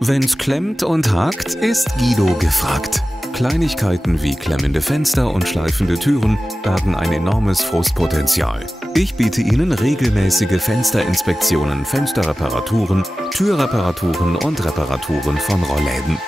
Wenn's klemmt und hakt, ist Guido gefragt. Kleinigkeiten wie klemmende Fenster und schleifende Türen bergen ein enormes Frustpotenzial. Ich biete Ihnen regelmäßige Fensterinspektionen, Fensterreparaturen, Türreparaturen und Reparaturen von Rollläden.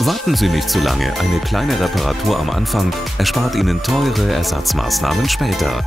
Warten Sie nicht zu lange, eine kleine Reparatur am Anfang erspart Ihnen teure Ersatzmaßnahmen später.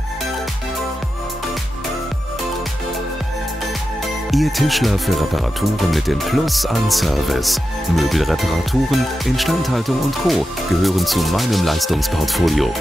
Ihr Tischler für Reparaturen mit dem Plus an Service. Möbelreparaturen, Instandhaltung und Co. gehören zu meinem Leistungsportfolio.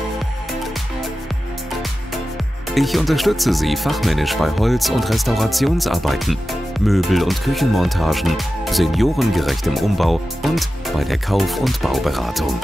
Ich unterstütze Sie fachmännisch bei Holz- und Restaurationsarbeiten, Möbel- und Küchenmontagen, seniorengerechtem Umbau und bei der Kauf- und Bauberatung.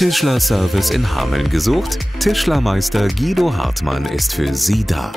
Tischlerservice in Hameln gesucht? Tischlermeister Guido Hartmann ist für Sie da.